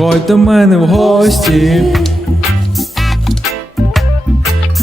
Заходь до мене в гості.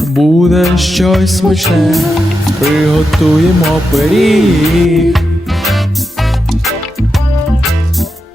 Буде щось смачне, приготуємо пиріг.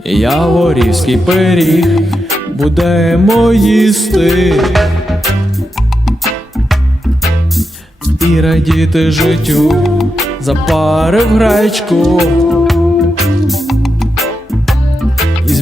Яворівський пиріг будемо їсти. І радіти життю, запарив гречку.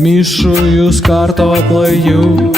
Змішую з картоплею.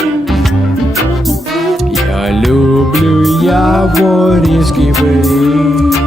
Я люблю яворівський пиріг,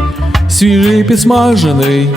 свіжий підсмажений.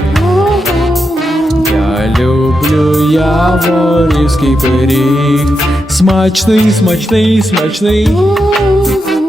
Я люблю яворівський пиріг, смачний, смачний, смачний.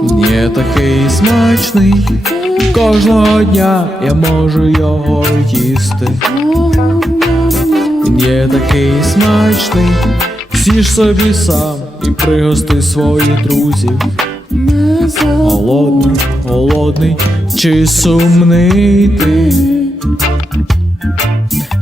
Не такий смачний. Кожного дня я можу його їсти. Є такий смачний, сіж собі сам і пригости своїх друзів. Голодний, голодний, чи сумний ти,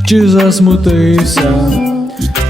чи засмутився,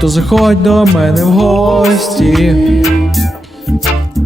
то заходь до мене в гості,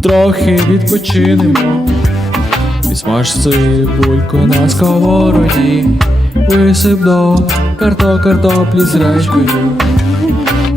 трохи відпочинемо. Візьмаш цибульку на сковороді, висип до карто картоплі з речкою.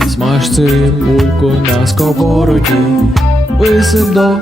Візьмаш цибульку на сковороді, висип до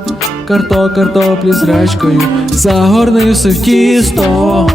карто картоплі з речкою, загорни все в тісто.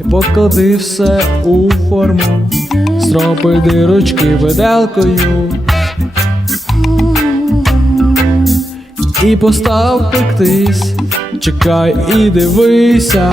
І поклади все у форму, стропи дирочки виделкою. І постав пектись, чекай і дивися,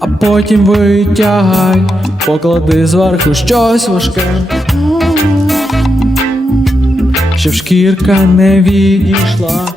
а потім витягай, поклади зверху щось важке, щоб шкірка не відійшла.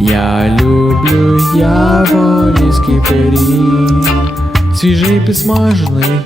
Я люблю яворівський пиріг, свіжий підсмажений.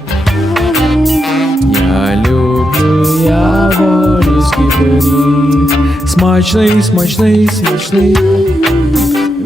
Я люблю яворівський пиріг, смачний, смачний, смачний.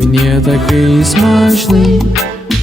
Він є такий смачний,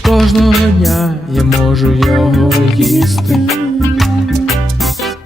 кожного дня я можу його їсти.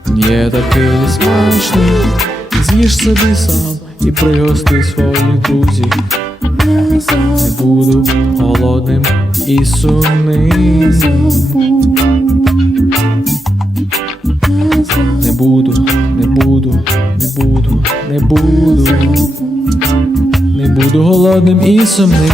Він Є такий смачний, з'їж собі сам і пригости своїх друзів. Не буду голодним і сумним. Не буду голодним і сумним.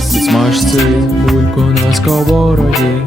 Смаж цибульку на сковороді,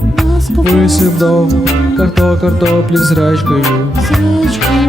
висип до карто картоплі з гречкою.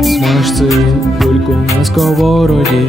Смаж цибульку на сковороді,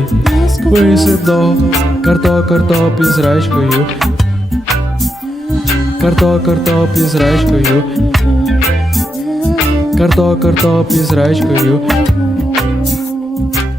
висип до карто картоплі з гречкою. Карто картоплі з гречкою. Карто картоплі з гречкою.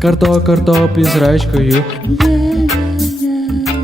Карто картоп із речкою.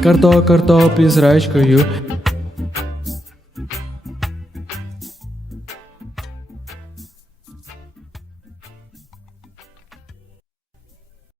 Карто картоп із гречкою.